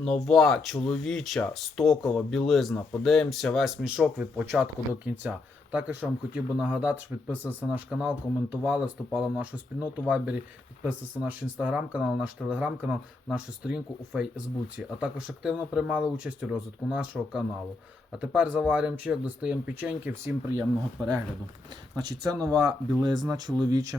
Нова чоловіча стокова білизна. Подивимося весь мішок від початку до кінця. Також вам хотів би нагадати, що підписувалися на наш канал, коментували, вступали в нашу спільноту в Вайбері, підписувалися на наш інстаграм-канал, наш телеграм-канал, нашу сторінку у Фейсбуці, а також активно приймали участь у розвитку нашого каналу. А тепер заварюємо чек, достаємо печеньки, всім приємного перегляду. Значить, це нова білизна, чоловіча,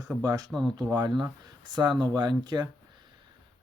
хебешна, натуральна, все новеньке.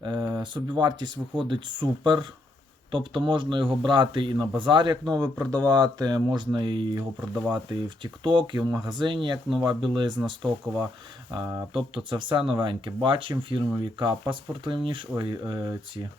Е, собівартість виходить супер. Тобто можна його брати і на базарі, як новий продавати, можна його продавати і в TikTok, і в магазині, як нова білизна стокова. Е, тобто це все новеньке. Бачимо фірмові капа спортивні. Ой, е, ці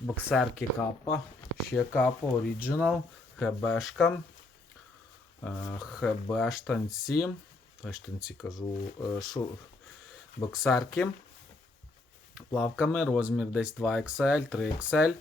боксерки капа. Ще капа, оріджинал, ХБшка. ХБ штанці. Кажу. Боксерки плавками, розмір десь 2XL, 3XL.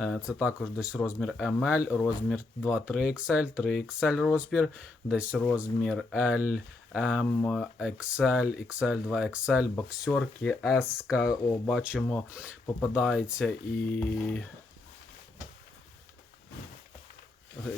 Е, Це також десь розмір ML, розмір 2-3XL, 3XL розмір, десь розмір L, M, XL, XL, 2XL, боксерки, S, о, бачимо, попадається і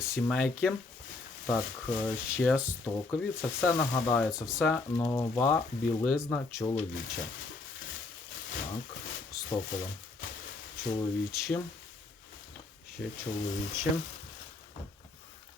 сімейки. Так, е, ще стокові. Це все нагадаю, це все нова білизна чоловіча. Так, стопила. Чоловічі. Ще чоловічі.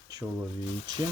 Чоловічі.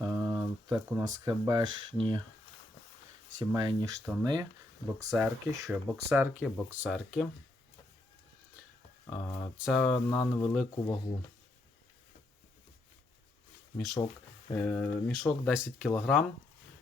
Е, так, у нас хебешні сімейні штани, боксерки, ще боксерки, боксерки. Е, це на невелику вагу. Мішок. Е, мішок 10 кг.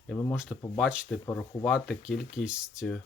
І ви можете побачити, порахувати кількість е,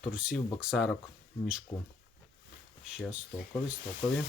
трусів боксерок в мішку. Ще стокові, стокові.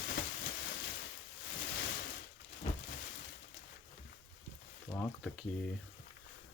Так, такі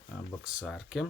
е, боксерки.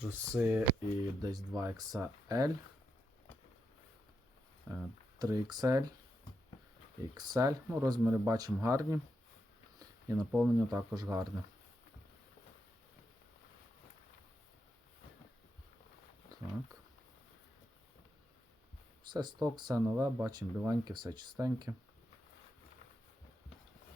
Труси і десь 2XL. е, 3XL. XL. Ну, розміри бачимо гарні. І наповнення також гарне. Так. Все сток, все нове, бачимо біленьке, все чистеньке.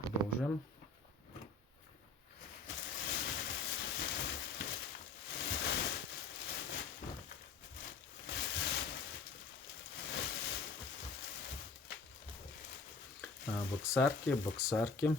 Продовжуємо. Боксерки, боксерки.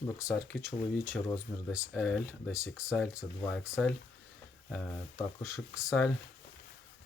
Боксерки чоловічий розмір десь L, десь XL, це 2XL. Е, також XL.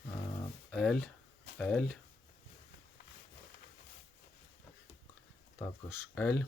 Е, L, L. Також L.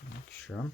Так, ще.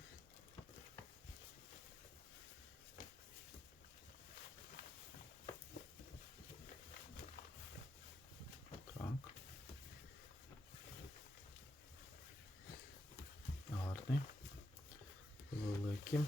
Так. Гарний. Великий.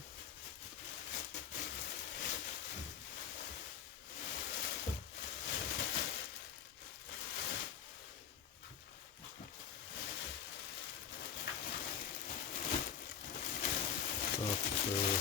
Так, е,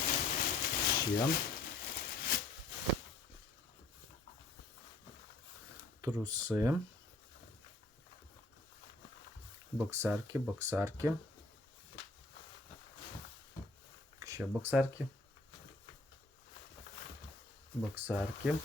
ще. Труси. Боксерки, боксерки. Ще боксерки. Боксерки.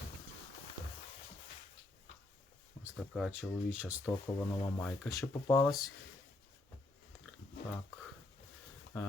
Ось така чоловіча стокова нова майка ще попалась. Так. Е,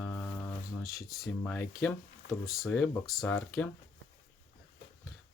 значить, сімейки, труси, боксерки.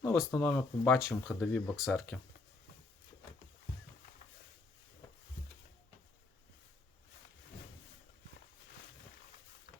Ну, в основному, як бачимо, ходові боксерки.